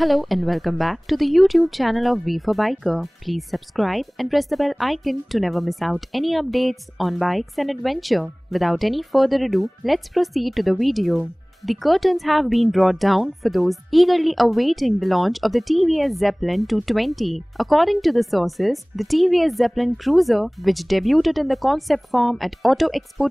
Hello and welcome back to the YouTube channel of V for Biker. Please subscribe and press the bell icon to never miss out any updates on bikes and adventure. Without any further ado, let's proceed to the video. The curtains have been brought down for those eagerly awaiting the launch of the TVS Zeppelin 220. According to the sources, the TVS Zeppelin Cruiser, which debuted in the concept form at Auto Expo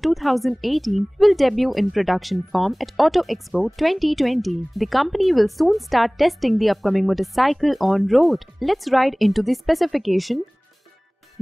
2018, will debut in production form at Auto Expo 2020. The company will soon start testing the upcoming motorcycle on road. Let's ride into the specification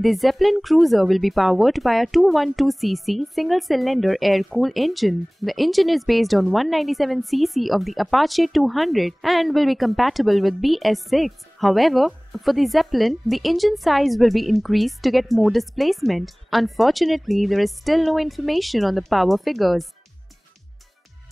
the Zeppelin Cruiser will be powered by a 212cc single-cylinder air-cooled engine. The engine is based on 197cc of the Apache 200 and will be compatible with BS6. However, for the Zeppelin, the engine size will be increased to get more displacement. Unfortunately, there is still no information on the power figures.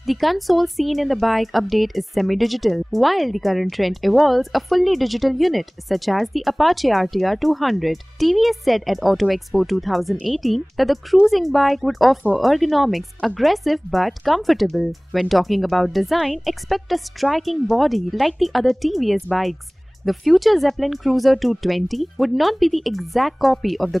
The console seen in the bike update is semi-digital, while the current trend evolves a fully digital unit such as the Apache RTR 200. TVS said at Auto Expo 2018 that the cruising bike would offer ergonomics aggressive but comfortable. When talking about design, expect a striking body like the other TVS bikes. The future Zeppelin Cruiser 220 would not be the exact copy of the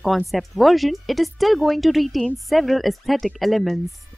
concept version, it is still going to retain several aesthetic elements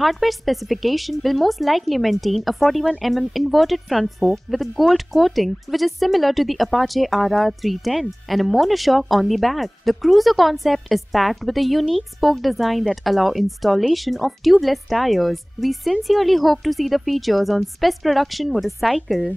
hardware specification will most likely maintain a 41mm inverted front fork with a gold coating which is similar to the Apache RR310 and a monoshock on the back. The cruiser concept is packed with a unique spoke design that allow installation of tubeless tires. We sincerely hope to see the features on Spec Production motorcycle.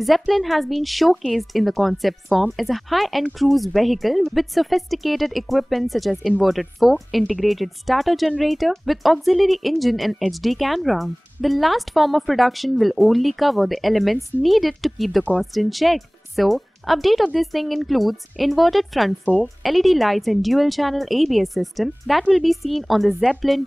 Zeppelin has been showcased in the concept form as a high-end cruise vehicle with sophisticated equipment such as inverted fork, integrated starter generator with auxiliary engine and HD camera. The last form of production will only cover the elements needed to keep the cost in check. So, Update of this thing includes inverted front fork, LED lights and dual channel ABS system that will be seen on the Zeppelin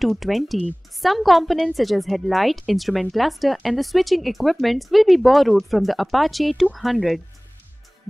220. Some components such as headlight, instrument cluster and the switching equipment will be borrowed from the Apache 200.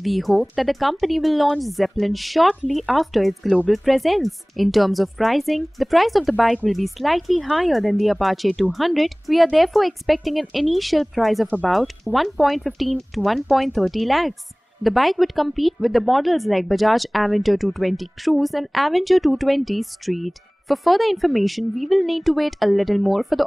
We hope that the company will launch Zeppelin shortly after its global presence. In terms of pricing, the price of the bike will be slightly higher than the Apache 200. We are therefore expecting an initial price of about 1.15 to 1.30 lakhs. The bike would compete with the models like Bajaj Avenger 220 Cruise and Avenger 220 Street. For further information, we will need to wait a little more for the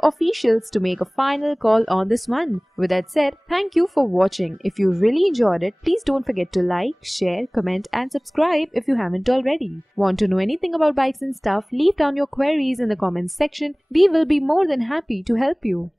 officials to make a final call on this one. With that said, thank you for watching. If you really enjoyed it, please don't forget to like, share, comment and subscribe if you haven't already. Want to know anything about bikes and stuff? Leave down your queries in the comments section. We will be more than happy to help you.